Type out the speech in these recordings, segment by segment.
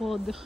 отдых.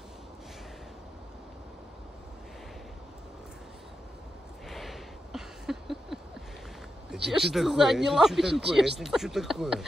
Это Чешется что такое? задние Это лапы, что такое? чешется. Это что такое?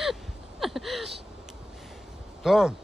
Том,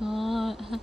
А, -а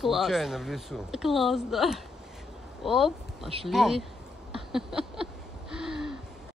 Класс. случайно в лесу. Класс, да. Оп, пошли. Том.